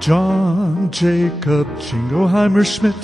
John Jacob Jingleheimer Schmidt.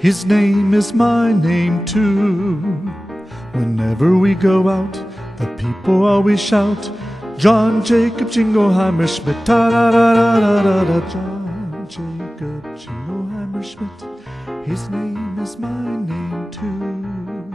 His name is my name too. Whenever we go out, the people always shout, John Jacob Jingleheimer Schmidt. Da da da da da da. John Jacob Jingleheimer Schmidt. His name is my name too.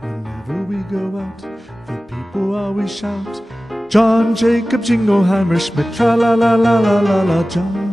Whenever we go out, the people always shout, John Jacob Jingleheimer Schmidt. Tra la la la la la la. John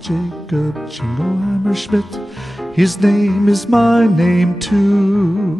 Jacob Jingleheimer Schmidt. His name is my name too.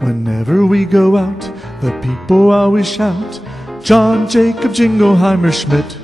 Whenever we go out, the people always shout, John Jacob Jingleheimer Schmidt.